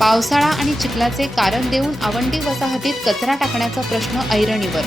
पावसाळा आणि चिखलाचे कारण देऊन आवंडी वसाहतीत कचरा टाकण्याचा प्रश्न ऐरणीवर.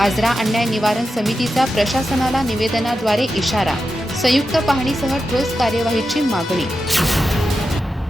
आजरा अन्याय निवारण समितीचा प्रशासनाला निवेदनाद्वारे इशारा. संयुक्त पाहणीसह ठोस कार्यवाहीची मागणी.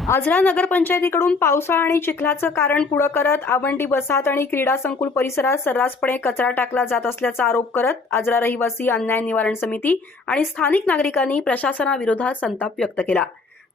आजरा नगरपंचायतीकडून पावसाळा आणि चिखलाचं कारण पुढं करत आवंडी वसाहत आणि क्रीडा संकुल परिसरात सर्रासपणे कचरा टाकला जात असल्याचा आरोप करत आजरा रहिवासी अन्याय निवारण समिती आणि स्थानिक नागरिकांनी प्रशासनाविरोधात संताप व्यक्त केला.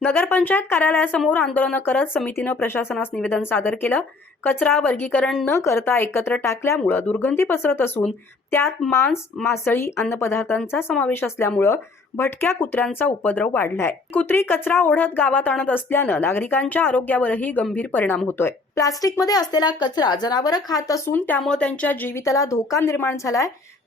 नगरपंचायत कार्यालयासमोर आंदोलनं करत समितीनं प्रशासनास निवेदन सादर केलं. कचरा वर्गीकरण न करता एकत्र टाकल्यामुळं दुर्गंधी पसरत असून त्यात मांस मासळी अन्नपदार्थांचा समावेश असल्यामुळं भटक्या कुत्र्यांचा उपद्रव वाढलाय. कुत्री कचरा ओढत गावात आणत असल्यानं नागरिकांच्या आरोग्यावरही गंभीर परिणाम होतोय. प्लास्टिकमध्ये असलेला कचरा जनावरं खात असून त्यामुळे त्यांच्या जीविताला धोका निर्माण झालाय.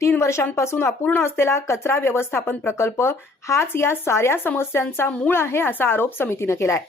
तीन वर्षांपासून अपूर्ण असलेला कचरा व्यवस्थापन प्रकल्प हाच या साऱ्या समस्यांचा मूळ आहे असा आरोप समितीनं केलाय.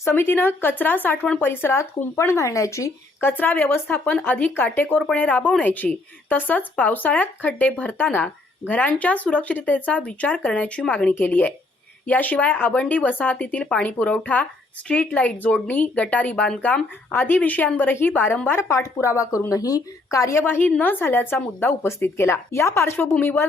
समितीनं कचरा साठवण परिसरात कुंपण घालण्याची कचरा व्यवस्थापन अधिक काटेकोरपणे राबवण्याची तसंच पावसाळ्यात खड्डे भरताना घरांच्या सुरक्षिततेचा विचार करण्याची मागणी केली आहे याशिवाय आवंडी वसाहतीतील पाणी पुरवठा स्ट्रीट लाइट जोडणी गटारी बांधकाम आदी विषयांवरही वारंवार पाठपुरावा करूनही कार्यवाही न झाल्याचा मुद्दा उपस्थित केला. या पार्श्वभूमीवर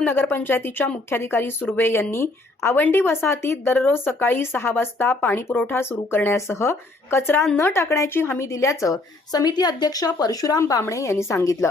नगरपंचायतीच्या मुख्याधिकारी सुर्वे यांनी आवंडी वसाहतीत दररोज सकाळी सहा वाजता पाणीपुरवठा सुरू करण्यासह कचरा न टाकण्याची हमी दिल्याचं समिती अध्यक्ष परशुराम बामणे यांनी सांगितलं.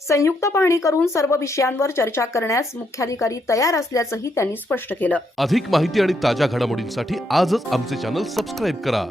संयुक्त पाहणी करून सर्व विषयांवर चर्चा करण्यास मुख्याधिकारी तयार असल्याचंही त्यांनी स्पष्ट केलं. अधिक माहिती आणि ताज्या घडामोडींसाठी आजच आमचे चॅनल सबस्क्राईब करा.